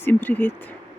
Всім привіт!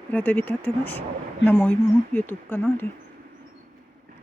Рада вітати вас на моєму YouTube каналі.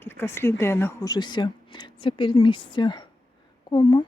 Кілька слів, де я знаходжуся. Це передмістя Комо,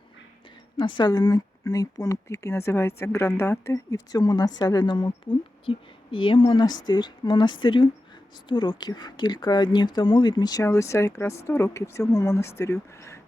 населений пункт, який називається Грандати. І в цьому населеному пункті є монастир. Монастирю 100 років. Кілька днів тому відмічалося якраз 100 років цьому монастирю.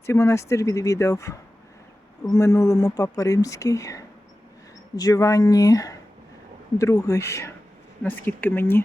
Цей монастир відвідав в минулому Папа Римський Джованні другий, наскільки мені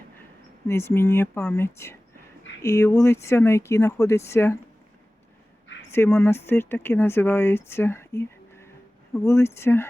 не змінює пам'ять. І вулиця, на якій знаходиться цей монастир, так і називається. І вулиця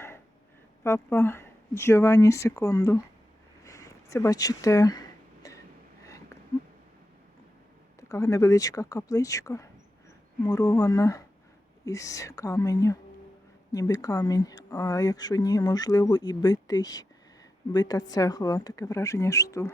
Папа Джованні Секунду. Це бачите така невеличка капличка, мурована із каменю, ніби камінь. А якщо ні, можливо, і битий бита цегла. Таке враження, що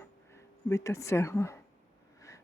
бита цегла.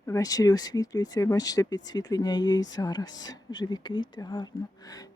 Ввечері освітлюється і бачите, підсвітлення є і зараз. Живі квіти, гарно.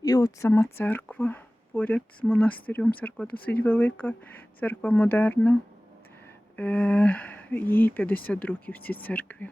І от сама церква поряд з монастирем. Церква досить велика, церква модерна. Е, їй 50 років в цій церкві.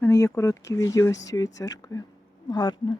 У мене є короткі відео з цієї церкви. Гарно.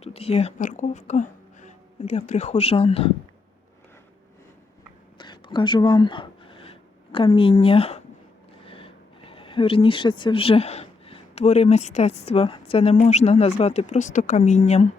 Тут є парковка для прихожан. Покажу вам каміння. Верніше, це вже твори мистецтва. Це не можна назвати просто камінням.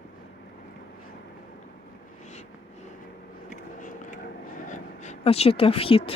Бачите, вхід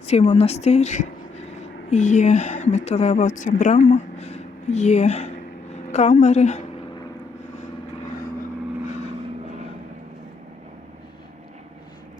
в цей монастир. Є металева ця брама, є камери.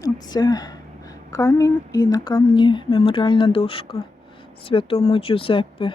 Оце камінь і на камні меморіальна дошка святому Джузеппе.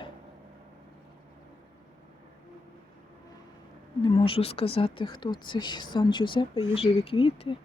Не можу сказати, хто це Сан Джузеппе, є живі квіти,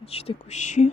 бачите, кущі. І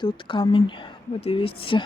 тут камінь, подивіться,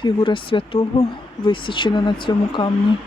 фігура святого висічена на цьому камні.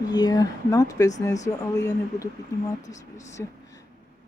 Є надпис знизу, але я не буду підніматися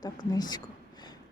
так низько.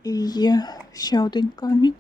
І є ще один камінь.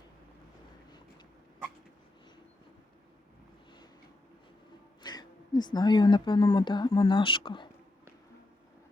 Не знаю, напевно, монашка.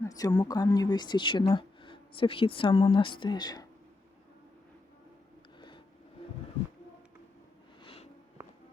На цьому камні висічено. Це вхід сам монастир.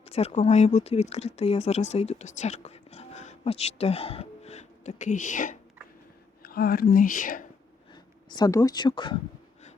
Церква має бути відкрита, я зараз зайду до церкви. Бачите, такий гарний садочок.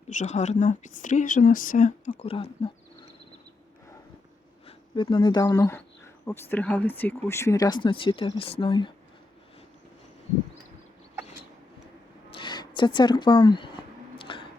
Дуже гарно підстрижено все, акуратно. Видно, недавно обстригали цей кущ, він рясно цвіте весною. Ця церква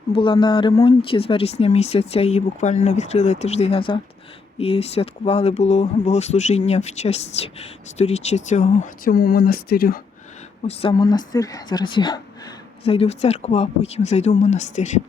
була на ремонті з вересня місяця, її буквально відкрили тиждень назад. І святкували було богослужіння в честь сторіччя цього, цьому монастирю. Ось сам монастир. Зараз я зайду в церкву, а потім зайду в монастир.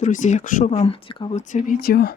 Друзі, якщо вам цікаво це відео,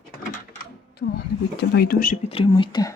то не будьте байдужі, підтримуйте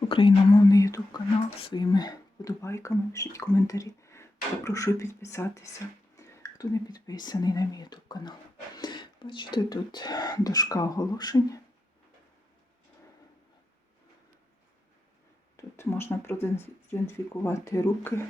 україномовний YouTube канал своїми подобайками, пишіть коментарі. Запрошую підписатися, хто не підписаний на мій YouTube канал. Бачите, тут дошка оголошень. Тут можна продезінфікувати руки.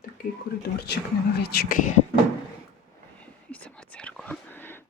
Такий коридорчик невеличкий. І сама церква.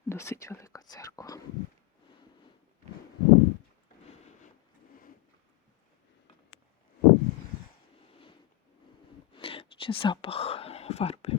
Досить велика церква. Ще запах фарби.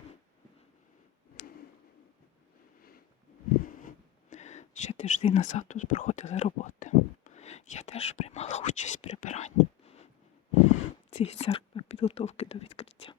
Ще тиждень назад тут проходили роботи. Я теж приймала участь в прибиранні цієї церкви підготовки до відкриття.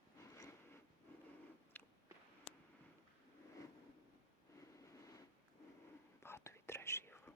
Багато вітражів.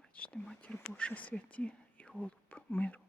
Бачите, матір Божа святі і голуб миру.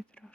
metros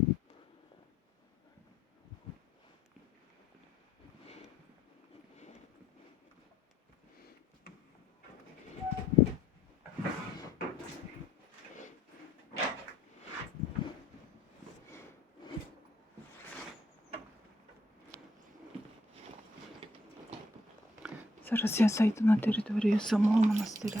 Зараз я зайду на територію самого монастиря.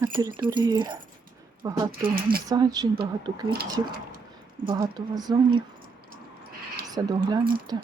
На території багато насаджень, багато квітів, багато вазонів. Все доглянуте.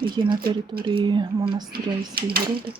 Є на території монастиря і свій городик.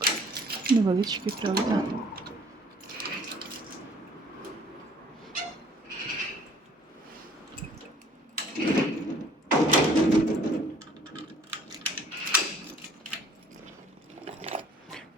Невеличкий, правда.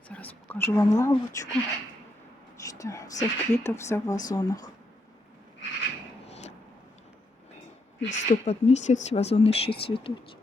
Зараз покажу вам лавочку. Бачите, все в квітах, все в вазонах. Листопад місяць, вазони ще цвітуть.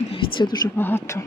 Дивіться, дуже багато.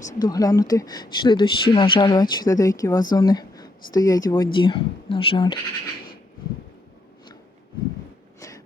Все доглянути. Йшли дощі, на жаль, бачите, деякі вазони стоять в воді, на жаль.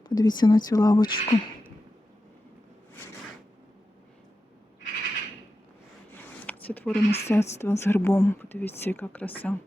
Подивіться на цю лавочку. Це твори мистецтва з гербом. Подивіться, яка краса.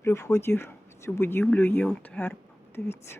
При вході в цю будівлю є от герб. Подивіться.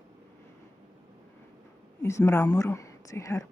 Із мрамору цей герб.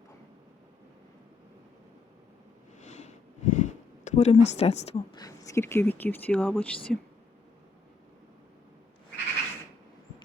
Твори мистецтва. Скільки віків в цій лавочці.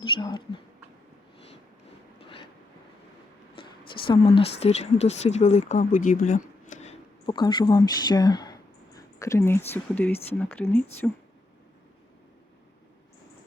Дуже гарно. Це сам монастир, досить велика будівля. Покажу вам ще криницю. Подивіться на криницю.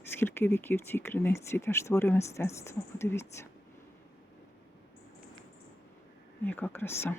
Скільки віків цій криниці, теж твори мистецтва. Подивіться. Яка краса.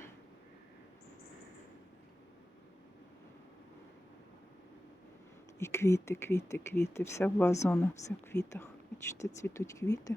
І квіти, квіти, квіти. Все в вазонах, все в квітах. Бачите, цвітуть квіти.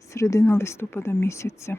Середина листопада місяця.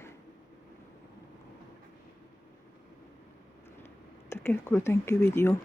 Таке крутеньке відео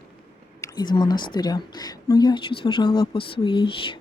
із монастиря. Ну, я щось вважала по своїй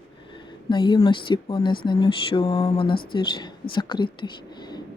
наївності, по незнанню, що монастир закритий.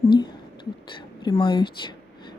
Ні, тут приймають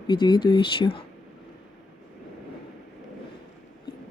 відвідувачів.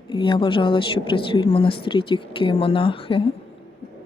Я вважала, що працюють в монастирі тільки монахи.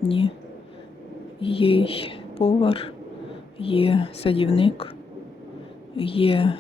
Ні. Є й повар, є садівник, є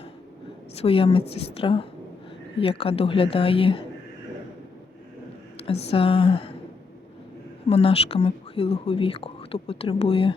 своя медсестра, яка доглядає за монашками похилого віку, хто потребує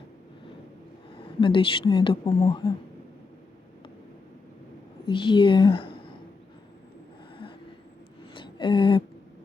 медичної допомоги. Є е,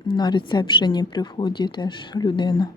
на рецепшені при вході теж людина.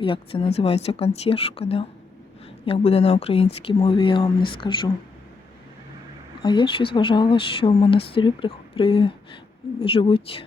Як це називається? Консьєржка, да? Як буде на українській мові, я вам не скажу. А я щось вважала, що в монастирі при, при, живуть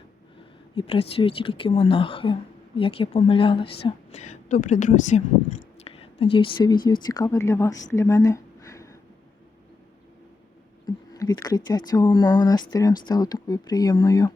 і працюють тільки монахи. Як я помилялася. Добре, друзі. Надіюсь, це відео цікаве для вас, для мене. Відкриття цього монастиря стало такою приємною,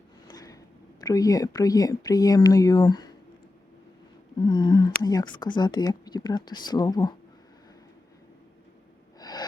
проє, проє, приємною, як сказати, як підібрати слово.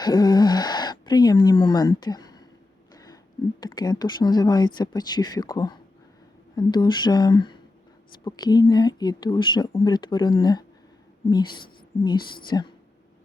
Е, приємні моменти. Таке, то, що називається Пачіфіко. Дуже спокійне і дуже умиротворене місце.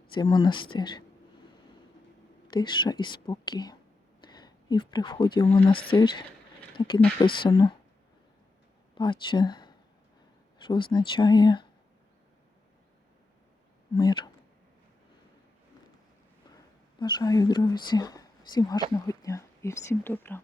Цей монастир. Тиша і спокій. І при вході в монастир так і написано паче, що означає мир. Бажаю, друзі, всім гарного дня і всім добра.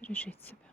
Бережіть себе.